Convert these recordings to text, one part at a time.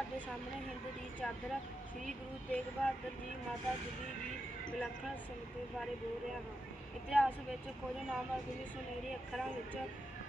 ਤੁਹਾਡੇ ਸਾਹਮਣੇ ਹਿੰਦ ਦੀ ਚਾਦਰ, ਸ੍ਰੀ ਗੁਰੂ ਤੇਗ ਬਹਾਦਰ ਜੀ, ਮਾਤਾ ਗੁਜਰੀ ਜੀ, ਵਿਲੱਖਣ ਸਮਤੇ ਬਾਰੇ ਬੋਲ ਰਿਹਾ ਹਾਂ। ਇਤਿਹਾਸ ਵਿੱਚ ਕੁਝ ਨਾਮ ਅਗਲੀ ਸੁਨਹਿਰੀ ਅੱਖਰਾਂ ਵਿੱਚ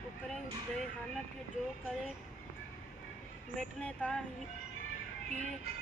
ਉੱਕਰੇ ਹੁੰਦੇ ਹਨ ਕਿ ਜੋ ਕਦੇ ਮਿਟਨੇ ਤਾਂ ਹੀ ਕੀ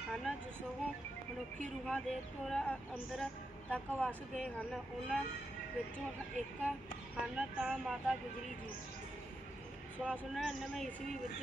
ਹਨ, ਜਿਸੋਂ ਮਨੁੱਖੀ ਰੂਹਾਂ ਦੇ ਧੁਰ ਅੰਦਰ ਤੱਕ ਵਸ ਗਏ ਹਨ। ਉਹਨਾਂ ਵਿੱਚੋਂ ਇੱਕ ਹਨ ਤਾਂ ਮਾਤਾ ਗੁਜਰੀ ਜੀ। 1699 ਈਸਵੀ ਵਿੱਚ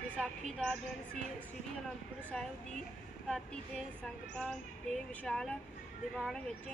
ਵਿਸਾਖੀ ਦਾ ਦਿਨ ਸੀ। ਸ੍ਰੀ ਅਨੰਦਪੁਰ ਸਾਹਿਬ ਦੀ ਧਰਤੀ ਤੇ ਸੰਗਤਾਂ ਦੇ ਵਿਸ਼ਾਲ ਦੀਵਾਨ ਵਿੱਚ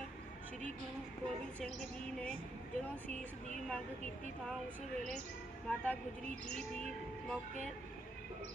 ਸ੍ਰੀ ਗੁਰੂ ਗੋਬਿੰਦ ਸਿੰਘ ਜੀ ਨੇ ਜਦੋਂ ਸੀਸ ਦੀ ਮੰਗ ਕੀਤੀ ਤਾਂ ਉਸ ਵੇਲੇ ਮਾਤਾ ਗੁਜਰੀ ਜੀ ਦੀ ਮੌਕੇ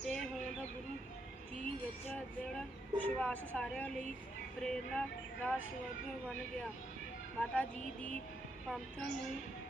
ਤੇ ਹੋਂਦ ਗੁਰੂ ਜੀ ਵਿੱਚ ਦ੍ਰਿੜ ਵਿਸ਼ਵਾਸ ਸਾਰਿਆਂ ਲਈ ਪ੍ਰੇਰਨਾ ਦਾ ਸਰੋਤ ਬਣ ਗਿਆ। ਮਾਤਾ ਜੀ ਦੀ ਪੰਥ ਨੂੰ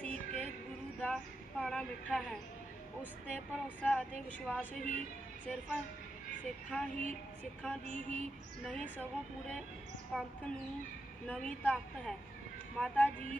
ਸੀ ਕਿ ਗੁਰੂ ਦਾ ਪਾਣਾ ਮਿੱਠਾ ਹੈ। ਉਸ ਤੇ ਭਰੋਸਾ ਅਤੇ ਵਿਸ਼ਵਾਸ ਹੀ ਸਿਰਫ ਸਿੱਖਾਂ ਹੀ, ਸਿੱਖਾਂ ਦੀ ਹੀ ਨਹੀਂ, ਸਗੋਂ ਪੂਰੇ ਪੰਥ ਨੂੰ ਨਵੀਂ ਤਾਕਤ ਹੈ। ਮਾਤਾ ਜੀ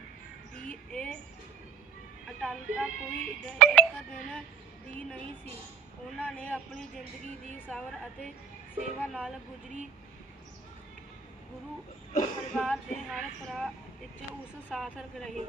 ਦੀ ਇਹ ਅਟਲਤਾ ਕੋਈ ਇੱਕ ਦਿਨ ਦੀ ਨਹੀਂ ਸੀ। ਉਹਨਾਂ ਨੇ ਆਪਣੀ ਜ਼ਿੰਦਗੀ ਦੀ ਸਬਰ ਅਤੇ ਸੇਵਾ ਨਾਲ ਗੁਜਰੀ। ਗੁਰੂ ਪਰਿਵਾਰ ਦੇ ਹਰ ਭਰਾ ਵਿੱਚ ਉਸ ਸਾਥ ਰਹੇ।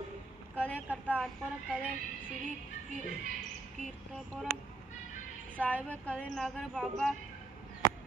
ਕਦੇ ਕਰਤਾਰਪੁਰ ਕਦੇ ਸ੍ਰੀ ਕੀ- ਕੀਰਤਪੁਰ ਸਾਹਿਬ ਕਦੇ ਨਗਰ ਬਾਬਾ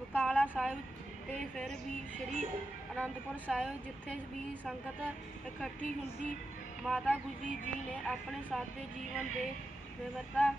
ਬਕਾਲਾ ਸਾਹਿਬ ਤੇ ਫਿਰ ਵੀ ਸ੍ਰੀ ਅਨੰਦਪੁਰ ਸਾਹਿਬ, ਜਿੱਥੇ ਵੀ ਸੰਗਤ ਇਕੱਠੀ ਹੁੰਦੀ, ਮਾਤਾ ਗੁਜਰੀ ਜੀ ਨੇ ਆਪਣੇ ਸਾਦੇ ਜੀਵਨ ਦੇ ਨਿਮਰਤਾ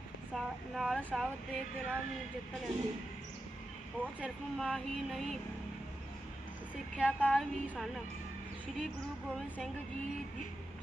ਨਾਲ ਸਭ ਦੇ ਦਿਲਾਂ ਨੂੰ ਜਿੱਤ ਲੈਂਦੇ। ਉਹ ਸਿਰਫ ਮਾਂ ਹੀ ਨਹੀਂ, ਸਿੱਖਿਆਕਾਰ ਵੀ ਸਨ। ਸ੍ਰੀ ਗੁਰੂ ਗੋਬਿੰਦ ਸਿੰਘ ਜੀ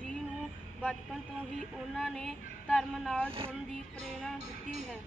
ਜੀ ਨੂੰ ਬਚਪਨ ਤੋਂ ਹੀ ਉਹਨਾਂ ਨੇ ਧਰਮ ਨਾਲ ਜੁੜਨ ਦੀ ਪ੍ਰੇਰਣਾ ਦਿੱਤੀ ਹੈ।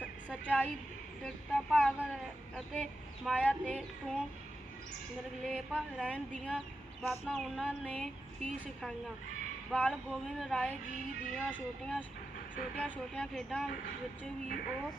ਸ- ਸੱਚਾਈ ਦ੍ਰਿੜਤਾ ਭਾਵ ਅਤੇ ਮਾਇਆ ਤੇ ਤੋਂ ਨਿਰਲੇਪ ਰਹਿਣ ਦੀਆਂ ਬਾਤਾਂ ਉਹਨਾਂ ਨੇ ਹੀ ਸਿਖਾਈਆਂ। ਬਾਲ ਗੋਬਿੰਦ ਰਾਏ ਜੀ ਦੀਆਂ ਛੋਟੀਆਂ ਛੋਟੀਆਂ ਛੋਟੀਆਂ ਖੇਡਾਂ ਵਿੱਚ ਵੀ ਉਹ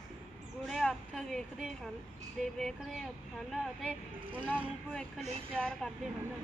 ਗੂੜੇ ਹੱਥ ਵੇਖਦੇ ਹਨ, ਦੇ ਵੇਖਦੇ ਹਨ ਅਤੇ ਉਹਨਾਂ ਨੂੰ ਭਵਿੱਖ ਲਈ ਤਿਆਰ ਕਰਦੇ ਹਨ।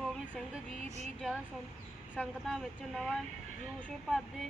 ਗੋਬਿੰਦ ਸਿੰਘ ਜੀ ਦੀ ਜਦ ਸੰਗਤਾਂ ਵਿੱਚ ਨਵਾਂ ਜੋਸ਼ ਭਰਦੇ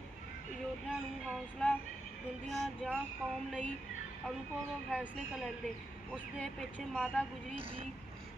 ਯੋਧਿਆਂ ਨੂੰ ਹੌਸਲਾ ਦਿੰਦੀਆਂ ਜਾਂ ਕੌਮ ਲਈ ਅਨੁਭਵ ਫੈਸਲੇ ਕਰ ਲੈਂਦੇ। ਉਸ ਦੇ ਪਿੱਛੇ ਮਾਤਾ ਗੁਜਰੀ ਜੀ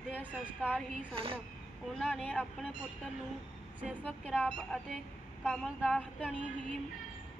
ਦੇ ਸੰਸਕਾਰ ਹੀ ਸਨ। ਉਹਨਾਂ ਨੇ ਆਪਣੇ ਪੁੱਤਰ ਨੂੰ ਸਿਰਫ ਕਿਰਾਪ ਅਤੇ ਕਮਲ ਦਾ ਧਣੀ ਹੀ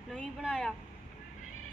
ਨਹੀਂ ਬਣਾਇਆ।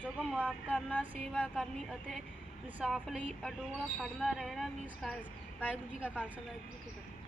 ਸਗੋਂ ਮਾਫ ਕਰਨਾ, ਸੇਵਾ ਕਰਨੀ ਅਤੇ ਇਨਸਾਫ ਲਈ ਅਡੋਲ ਖੜਨਾ ਰਹਿਣਾ ਵੀ ਸਿਖਾਇਆ ਵਾਹਿਗੁਰੂ ਜੀ ਕਾ ਖਾਲਸਾ, ਵਾਹਿਗੁਰੂ ਜੀ ਕੀ ਫਤਿਹ।